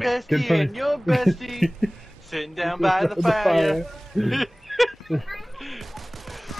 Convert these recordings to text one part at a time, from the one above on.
bestie and your bestie sitting down by the fire.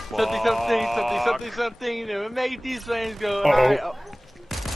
something, something, something, something, something to make these flames go Uh-oh. high. Oh.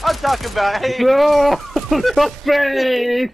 I'm talking about hey, No! Stop me!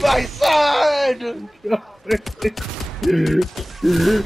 my son.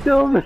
Kill me!